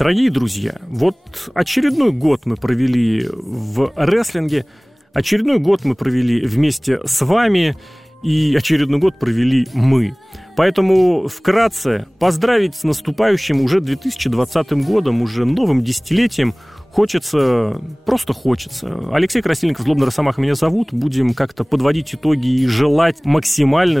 Дорогие друзья, вот очередной год мы провели в рестлинге, очередной год мы провели вместе с вами, и очередной год провели мы. Поэтому вкратце поздравить с наступающим уже 2020 годом, уже новым десятилетием хочется, просто хочется. Алексей Красильников, Злобный Росомаха меня зовут. Будем как-то подводить итоги и желать максимально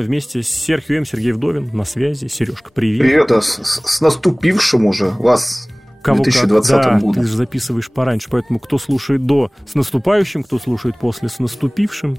вместе с Серхием. Сергей Вдовин на связи. Сережка, привет. Привет, а с, с наступившим уже вас Кого 2020 как, да, году. ты же записываешь пораньше, поэтому кто слушает до с наступающим, кто слушает после с наступившим.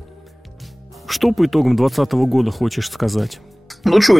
Что по итогам 2020 года хочешь сказать? Ну что,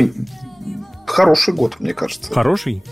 хороший год, мне кажется. Хороший?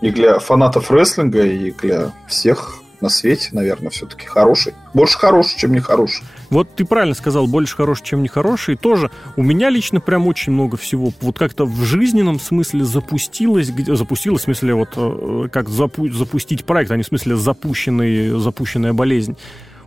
И для фанатов рестлинга, и для всех на свете, наверное, все-таки хороший. Больше хороший, чем не хороший. Вот ты правильно сказал, больше хороший, чем не хороший. тоже у меня лично прям очень много всего. Вот как-то в жизненном смысле запустилось, где, запустилось, в смысле, вот э, как запу, запустить проект, а не в смысле запущенный, запущенная болезнь.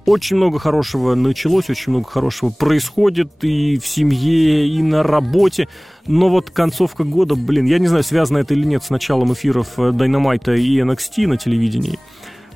Очень много хорошего началось, очень много хорошего происходит и в семье, и на работе. Но вот концовка года, блин, я не знаю, связано это или нет с началом эфиров Dynamite и NXT на телевидении.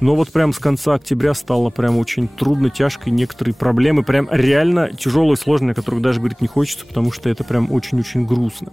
Но вот прям с конца октября стало прям очень трудно, тяжко, и некоторые проблемы прям реально тяжелые, сложные, о которых даже говорить не хочется, потому что это прям очень-очень грустно.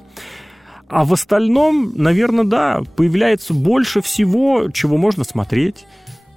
А в остальном, наверное, да, появляется больше всего, чего можно смотреть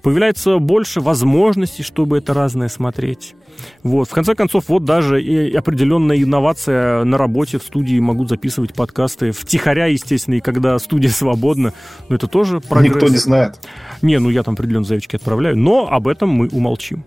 появляется больше возможностей, чтобы это разное смотреть. Вот. В конце концов, вот даже и определенная инновация на работе в студии могут записывать подкасты втихаря, естественно, и когда студия свободна. Но это тоже прогресс. Никто не знает. Не, ну я там определенные заявочки отправляю, но об этом мы умолчим.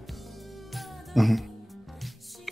Угу.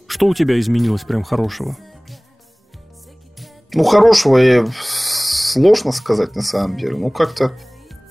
Что у тебя изменилось прям хорошего? Ну, хорошего и сложно сказать на самом деле. Ну, как-то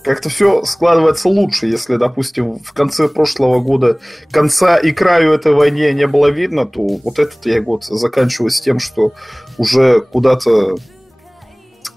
как-то все складывается лучше, если, допустим, в конце прошлого года конца и краю этой войне не было видно, то вот этот я год заканчивается тем, что уже куда-то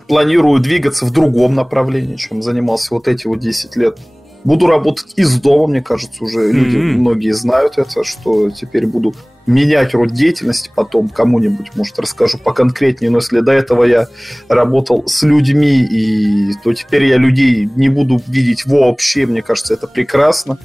планирую двигаться в другом направлении, чем занимался вот эти вот 10 лет. Буду работать из дома, мне кажется, уже mm-hmm. люди многие знают это, что теперь буду менять род деятельности потом кому-нибудь, может, расскажу поконкретнее, но если до этого я работал с людьми, и то теперь я людей не буду видеть вообще, мне кажется, это прекрасно.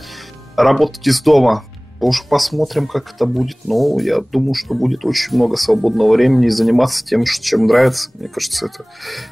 Работать из дома, уж посмотрим, как это будет, но я думаю, что будет очень много свободного времени и заниматься тем, чем нравится, мне кажется, это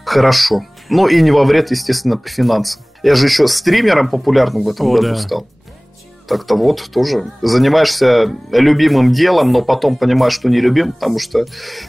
хорошо. Ну и не во вред, естественно, по финансам. Я же еще стримером популярным в этом О, году да. стал. Так-то вот, тоже занимаешься любимым делом, но потом понимаешь, что не любим, потому что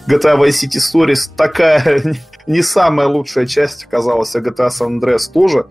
GTA Vice City Stories такая не самая лучшая часть оказалась, а GTA San Andreas тоже.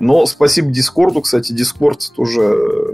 Но спасибо Дискорду, кстати, Дискорд тоже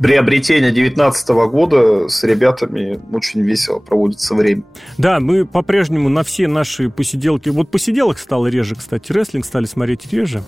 приобретения 2019 года с ребятами очень весело проводится время. Да, мы по-прежнему на все наши посиделки... Вот посиделок стало реже, кстати, рестлинг стали смотреть реже.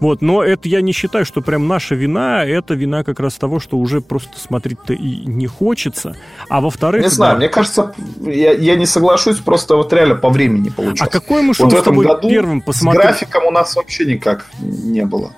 Вот, но это я не считаю, что прям наша вина, это вина как раз того, что уже просто смотреть-то и не хочется. А во-вторых... Не знаю, да, мне кажется, я, я не соглашусь, просто вот реально по времени получилось. А какой мы шоу вот в этом году первым посмотрели? С графиком у нас вообще никак не было.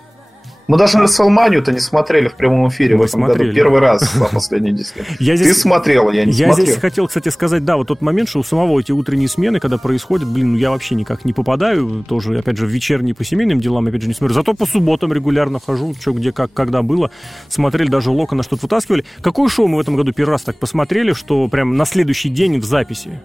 Мы даже Расселманию-то не смотрели в прямом эфире Мы в этом смотрели. году. Первый раз за последние 10 лет. Я здесь, Ты смотрела, я не я смотрел. Я здесь хотел, кстати, сказать, да, вот тот момент, что у самого эти утренние смены, когда происходят, блин, ну я вообще никак не попадаю, тоже, опять же, в вечерние по семейным делам, опять же, не смотрю. Зато по субботам регулярно хожу, что где, как, когда было. Смотрели, даже Локона что-то вытаскивали. Какое шоу мы в этом году первый раз так посмотрели, что прям на следующий день в записи?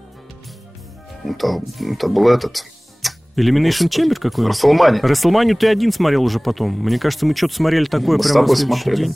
Это, это был этот Elimination Chamber какой-нибудь? Расселмани. Расселманию ты один смотрел уже потом. Мне кажется, мы что-то смотрели такое мы прямо на следующий смотрели. день.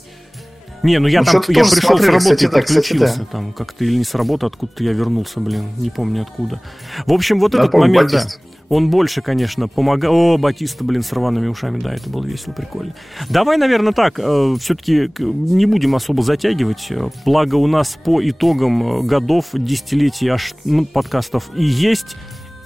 Не, ну я ну, там я пришел смотрели, с работы кстати, и подключился. Кстати, да. Там как-то или не с работы, откуда-то я вернулся, блин, не помню откуда. В общем, вот да, этот момент, Батист. да. Он больше, конечно, помогал. О, Батиста, блин, с рваными ушами, да, это было весело, прикольно. Давай, наверное, так, э, все-таки не будем особо затягивать. Благо у нас по итогам годов, десятилетий аж ну, подкастов и есть,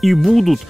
и будут.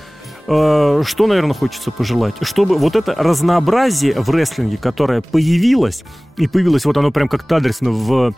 Э, что, наверное, хочется пожелать? Чтобы вот это разнообразие в рестлинге, которое появилось, и появилось вот оно прям как-то адресно в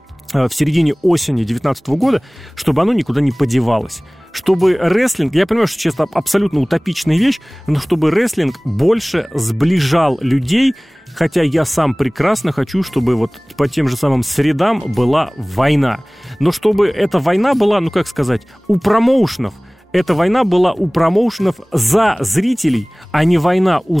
э, в середине осени 2019 года, чтобы оно никуда не подевалось. Чтобы рестлинг, я понимаю, что сейчас абсолютно утопичная вещь, но чтобы рестлинг больше сближал людей, хотя я сам прекрасно хочу, чтобы вот по тем же самым средам была война. Но чтобы эта война была, ну как сказать, у промоушенов – эта война была у промоушенов за зрителей, а не война у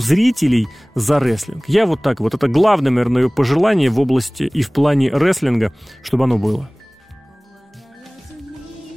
зрителей за рестлинг. Я вот так вот. Это главное, наверное, пожелание в области и в плане рестлинга, чтобы оно было.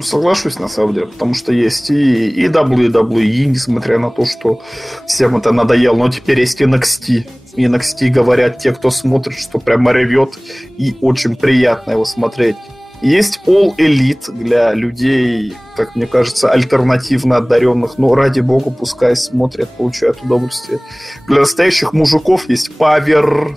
Соглашусь, на самом деле, потому что есть и, и WWE, несмотря на то, что всем это надоело, но теперь есть и NXT. И NXT говорят те, кто смотрит, что прямо ревет, и очень приятно его смотреть. Есть All Elite для людей, как мне кажется, альтернативно одаренных, но ради бога, пускай смотрят, получают удовольствие. Для настоящих мужиков есть Power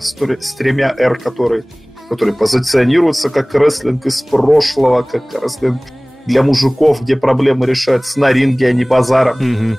с, тремя R, который, который позиционируется как рестлинг из прошлого, как рестлинг для мужиков, где проблемы решаются на ринге, а не базаром. Mm-hmm.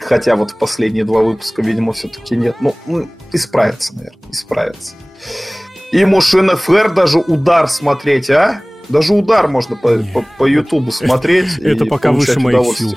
Хотя вот последние два выпуска, видимо, все-таки нет. Ну, ну, исправится, наверное, исправится. И Мушин ФР даже удар смотреть, а? Даже удар можно по, по, по Ютубу смотреть. Это пока выше моих сил.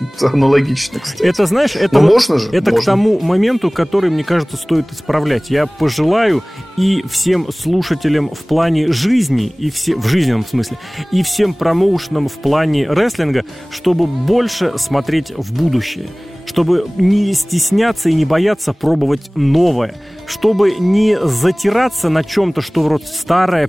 Это аналогично, кстати. Это, знаешь, это, вот, можно же? это можно. к тому моменту, который, мне кажется, стоит исправлять. Я пожелаю и всем слушателям в плане жизни, и все, в жизненном смысле, и всем промоушенам в плане рестлинга, чтобы больше смотреть в будущее чтобы не стесняться и не бояться пробовать новое, чтобы не затираться на чем-то, что вроде старое,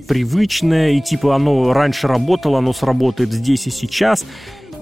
привычное, и типа оно раньше работало, оно сработает здесь и сейчас,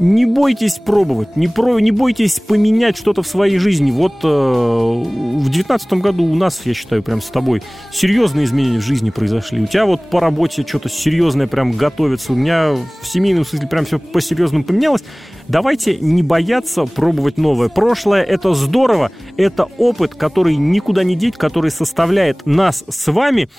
не бойтесь пробовать, не, про, не бойтесь поменять что-то в своей жизни. Вот э, в девятнадцатом году у нас, я считаю, прям с тобой серьезные изменения в жизни произошли. У тебя вот по работе что-то серьезное прям готовится. У меня в семейном смысле прям все по-серьезному поменялось. Давайте не бояться пробовать новое. Прошлое — это здорово, это опыт, который никуда не деть, который составляет нас с вами —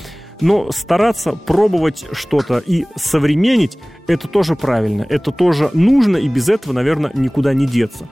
но стараться пробовать что-то и современнить, это тоже правильно, это тоже нужно, и без этого, наверное, никуда не деться.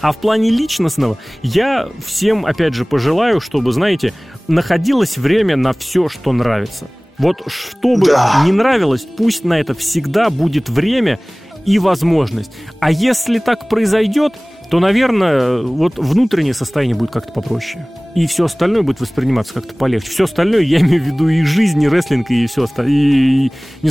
А в плане личностного я всем, опять же, пожелаю, чтобы, знаете, находилось время на все, что нравится. Вот что бы да. не нравилось, пусть на это всегда будет время и возможность. А если так произойдет, то, наверное, вот внутреннее состояние будет как-то попроще. И все остальное будет восприниматься как-то полегче. Все остальное, я имею в виду и жизнь, и рестлинг, и все остальное. И, и не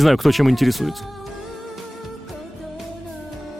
знаю, кто чем интересуется.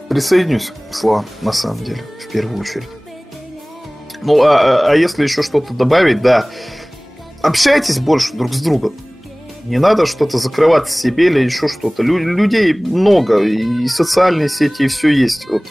Присоединюсь к словам, на самом деле, в первую очередь. Ну, а, а, а если еще что-то добавить, да, общайтесь больше друг с другом. Не надо что-то закрывать себе или еще что-то. Лю- людей много, и социальные сети, и все есть. Вот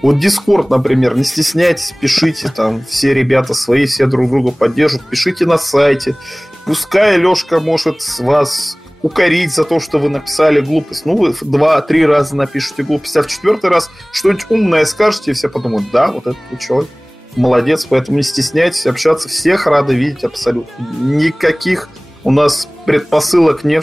вот Discord, например, не стесняйтесь, пишите, там все ребята свои, все друг друга поддержат, пишите на сайте. Пускай Лешка может вас укорить за то, что вы написали глупость. Ну, вы два-три раза напишите глупость, а в четвертый раз что-нибудь умное скажете, и все подумают, да, вот этот человек молодец, поэтому не стесняйтесь общаться, всех рады видеть абсолютно. Никаких у нас предпосылок нет,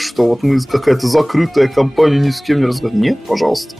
что вот мы какая-то закрытая компания, ни с кем не разговариваем. Нет, пожалуйста.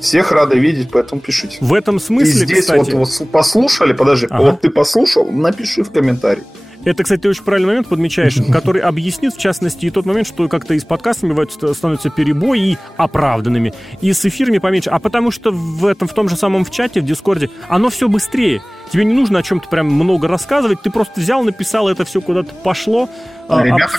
Всех рады видеть, поэтому пишите. В этом смысле, И здесь кстати... вот, вот послушали, подожди, ага. вот ты послушал, напиши в комментарий. Это, кстати, ты очень правильный момент подмечаешь, который объяснит, в частности, и тот момент, что как-то и с подкастами бывают становятся перебои и оправданными, и с эфирами поменьше. А потому что в этом, в том же самом в чате, в Дискорде, оно все быстрее. Тебе не нужно о чем-то прям много рассказывать, ты просто взял, написал, это все куда-то пошло. А, ребята,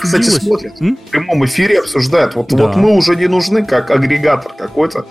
кстати, смотрят. М? В прямом эфире обсуждают. Вот, да. вот мы уже не нужны как агрегатор какой-то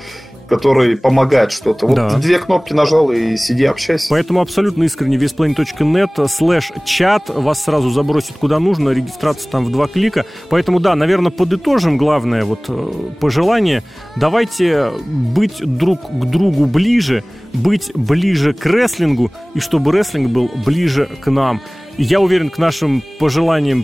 который помогает что-то. Вот да. две кнопки нажал и сиди, общайся. Поэтому абсолютно искренне весплейн.нет слэш чат вас сразу забросит куда нужно, регистрация там в два клика. Поэтому да, наверное, подытожим главное вот э, пожелание. Давайте быть друг к другу ближе, быть ближе к рестлингу, и чтобы рестлинг был ближе к нам. Я уверен, к нашим пожеланиям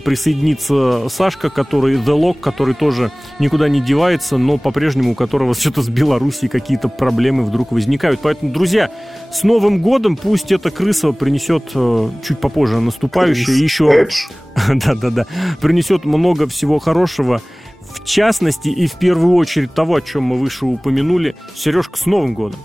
присоединится Сашка, который The Lock, который тоже никуда не девается, но по-прежнему у которого что-то с Белоруссией какие-то проблемы вдруг возникают. Поэтому, друзья, с Новым годом пусть эта крыса принесет э, чуть попозже наступающее еще... Да-да-да. Принесет много всего хорошего. В частности и в первую очередь того, о чем мы выше упомянули. Сережка, с Новым годом!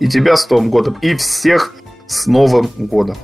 И тебя с Новым годом, и всех с Новым годом!